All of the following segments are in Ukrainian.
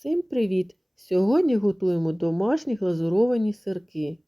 Всім привіт! Сьогодні готуємо домашні глазуровані сирки.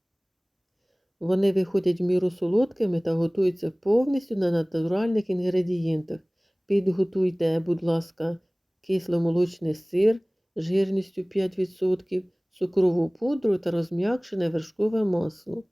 Вони виходять в міру солодкими та готуються повністю на натуральних інгредієнтах. Підготуйте, будь ласка, кисломолочний сир жирністю 5%, цукрову пудру та розм'якшене вершкове масло.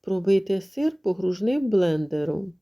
Пробийте сир погружним блендером.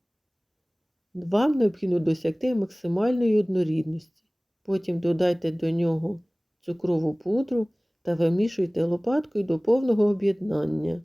Вам необхідно досягти максимальної однорідності. Потім додайте до нього цукрову пудру та вимішуйте лопаткою до повного об'єднання.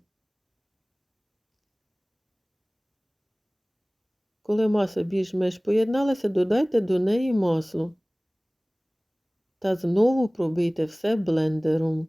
Коли маса більш-менш поєдналася, додайте до неї масло та знову пробийте все блендером.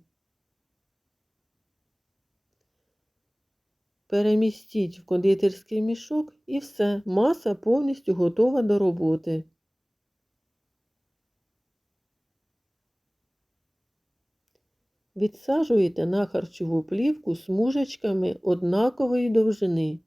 Перемістіть в кондитерський мішок і все, маса повністю готова до роботи. Відсаджуєте на харчову плівку смужечками однакової довжини.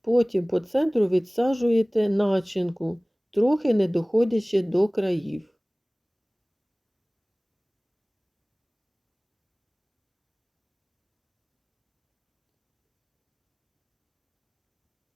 Потім по центру відсаджуєте начинку, трохи не доходячи до країв.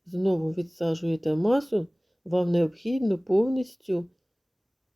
Знову відсаджуєте масу, вам необхідно повністю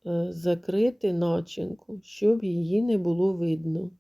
е, закрити начинку, щоб її не було видно.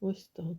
Ось так.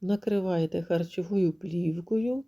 Накриваєте харчовою плівкою.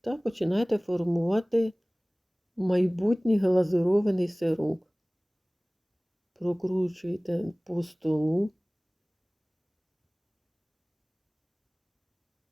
Та починаєте формувати майбутній глазурований сирок. Прокручуєте по столу,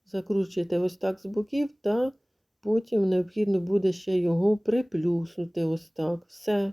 закручуєте ось так з боків, та потім необхідно буде ще його приплюснути ось так. Все,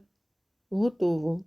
готово.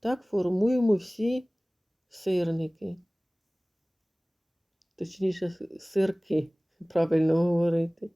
Так формуємо всі сирники. Точніше, сирки, правильно говорити.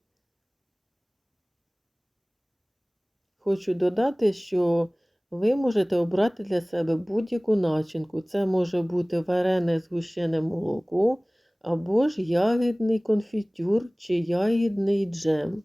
Хочу додати, що ви можете обрати для себе будь-яку начинку. Це може бути варене згущене молоко, або ж ягідний конфітюр чи ягідний джем.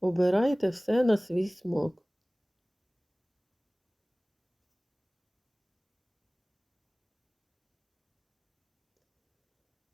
Обирайте все на свій смак.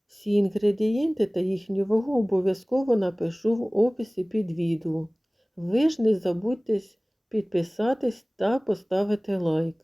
Всі інгредієнти та їхню вагу обов'язково напишу в описі під відео. Ви ж не забудьте підписатись та поставити лайк.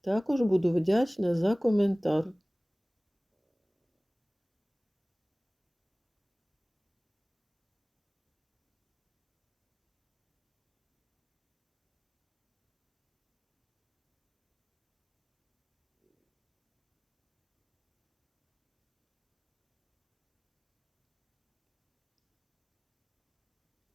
Також буду вдячна за коментар.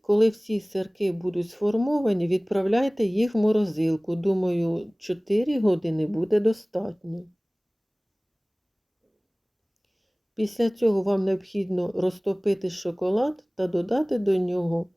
Коли всі сирки будуть сформовані, відправляйте їх в морозилку. Думаю, 4 години буде достатньо. Після цього вам необхідно розтопити шоколад та додати до нього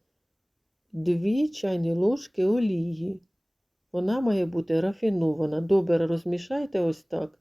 2 чайні ложки олії. Вона має бути рафінована. Добре розмішайте ось так.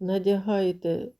Надягаєте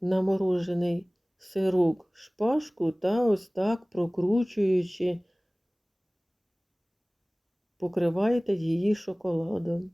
на морожений сирок шпажку та ось так прокручуючи, покриваєте її шоколадом.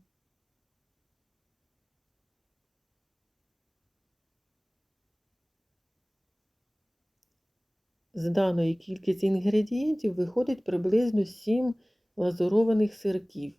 З даної кількості інгредієнтів виходить приблизно 7 лазурованих сирків.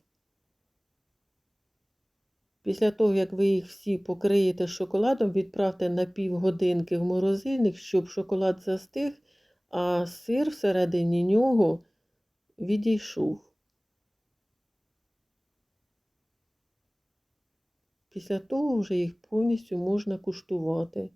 Після того, як ви їх всі покриєте шоколадом, відправте на півгодинки в морозильник, щоб шоколад застиг, а сир всередині нього відійшов. Після того вже їх повністю можна куштувати.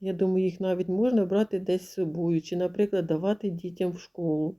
Я думаю, їх навіть можна брати десь з собою, чи, наприклад, давати дітям в школу.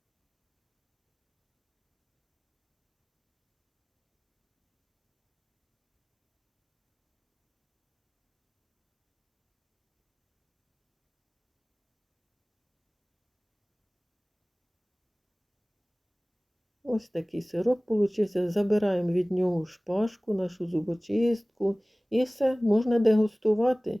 Ось такий сирок получився. Забираємо від нього шпажку, нашу зубочистку і все, можна дегустувати.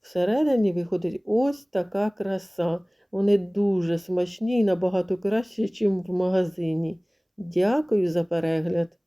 Всередині виходить ось така краса. Вони дуже смачні і набагато краще, ніж в магазині. Дякую за перегляд!